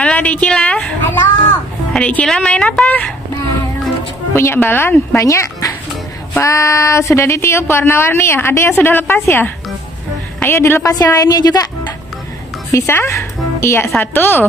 Halo adik Cila. Halo. Adik Cila main apa? Balon. Punya balon? Banyak? Wow, sudah ditiup warna-warni ya? Ada yang sudah lepas ya? Ayo dilepas yang lainnya juga. Bisa? Iya, satu.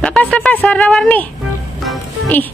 Lepas, lepas warna-warni. Ih,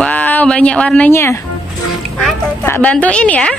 wow, banyak warnanya. Tak bantuin ya?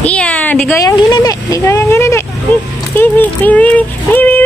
Iya, digoyang gini, Dek. Digoyang gini, Dek. Ih, ih, ih, ih, ih, ih, ih.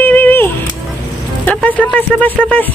Lepas, lepas, lepas, lepas.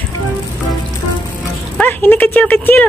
Wah, ini kecil-kecil.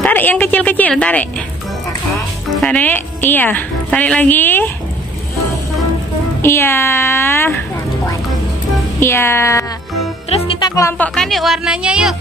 Tarik yang kecil-kecil, tarik. Tarik, iya. Tarik lagi. Iya. Iya. Terus kita kelompokkan yuk warnanya yuk.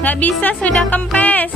Nggak bisa sudah kempes.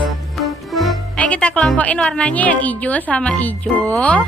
Ayo kita kelompokin warnanya yang hijau sama hijau.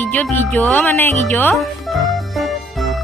Hijau hijau mana yang hijau?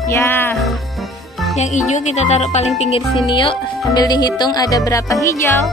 Ya. Yang hijau kita taruh paling pinggir sini yuk. Sambil dihitung ada berapa hijau.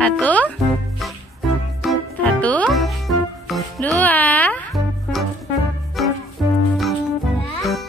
Satu. Satu. Dua.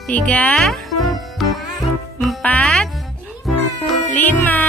Tiga. Empat. Lima.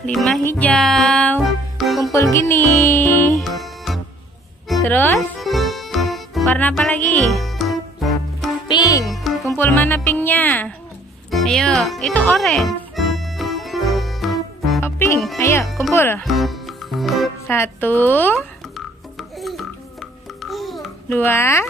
Lima hijau. Kumpul gini. Terus. Warna apa lagi? Pink. Kumpul mana pinknya? Ayo, itu orange. Oh, pink. Ayo, kumpul. Satu. Dua.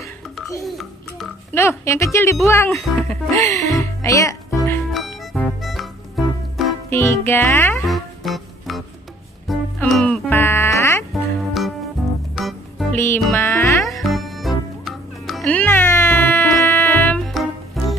Duh, yang kecil dibuang. Ayo. Tiga. Empat. Lima.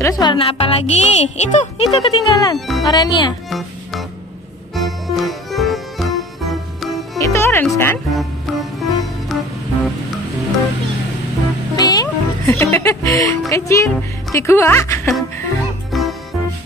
Terus warna apa lagi? Itu, itu ketinggalan. Oranye. Itu orange kan? Pink. Kecil. Si kuah.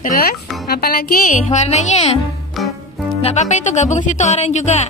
Terus apa lagi warnanya? Gak apa-apa itu gabung situ orange juga.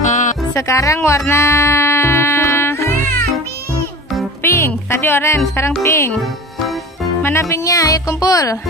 Eh, sekarang warna pink. Tadi orange, sekarang pink. Mana pinknya? Ayo kumpul.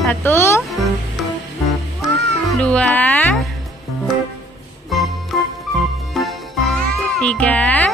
Satu, dua, tiga,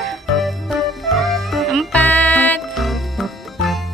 empat.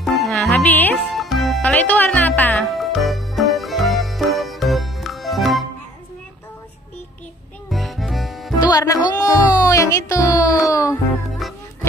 Nah, habis. Kalau itu warna apa? Itu warna ungu yang itu.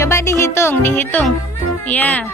Coba dihitung, dihitung. Iya.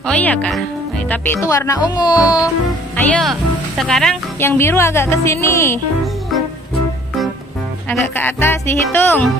Oh iya kak. Eh, tapi itu warna ungu. Ayo, sekarang yang biru agak ke sini. Agak ke atas dihitung.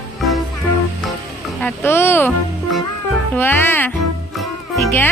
Satu, dua, tiga,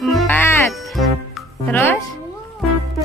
empat. Terus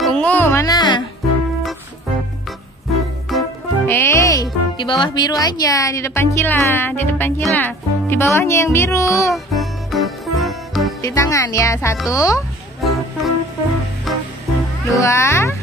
ungu mana? Hei, di bawah biru aja, di depan cila, di depan cila. Di bawahnya yang biru. Di tangan ya, satu, dua,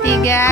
tiga,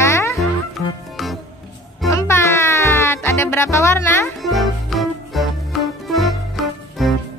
empat. Ada berapa warna?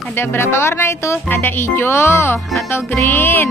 Ada berapa warna itu? Ada hijau atau green.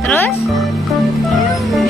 Terus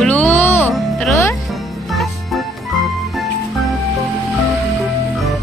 blue. Terus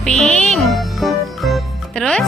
pink. Terus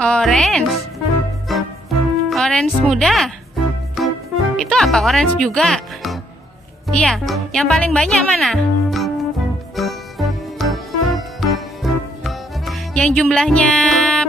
orange orange muda. Itu apa orange juga? Iya yang paling banyak mana? Yang jumlahnya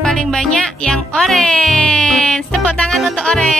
paling banyak yang orange. Tepuk tangan untuk orange.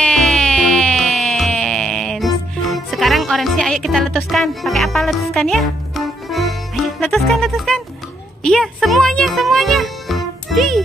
Sekarang orange-nya ayo kita letuskan. Pakai apa letuskan ya? Ayo letuskan letuskan. Iya semuanya semuanya. Hi.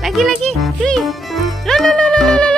lagi lagi. Hi. lo lo lo lo lo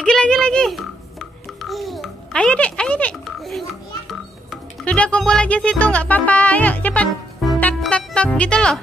lagi, lagi, lagi. Ayo, Dek, ayo, Dek. Sudah kumpul aja situ, nggak apa-apa. Ayo, cepat. Tak, tak, tak, gitu loh.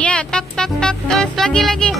Iya, tak, tak, tak. Terus lagi, lagi.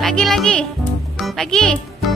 Lagi, lagi. Lagi,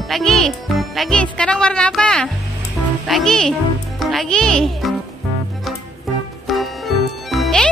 lagi, lagi. Sekarang warna apa? Lagi, lagi. Eh?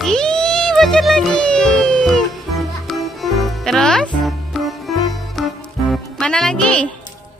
Ih, lagi.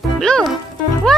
Blue. Wow.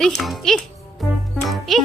Ih, ih. Ih.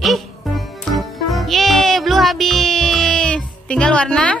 Ih. Ye, blue habis. Tinggal warna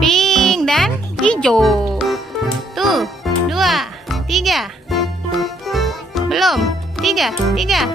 pink dan hijau. Tuh, dua, tiga. Belum. Tiga, tiga,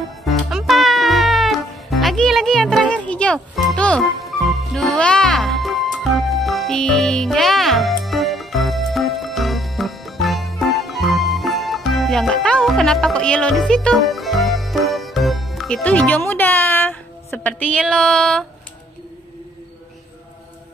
empat. Lagi, lagi yang terakhir hijau. Tuh, dua, tiga. Ya nggak tahu kenapa kok yellow di situ. Itu hijau muda, seperti yellow.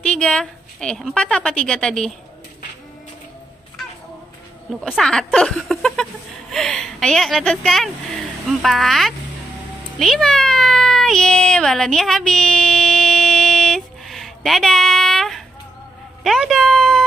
Tiga, eh empat apa tiga tadi? Lu kok satu? Ayo letuskan. Empat, lima. Ye, balonnya habis. Dadah. Dadah!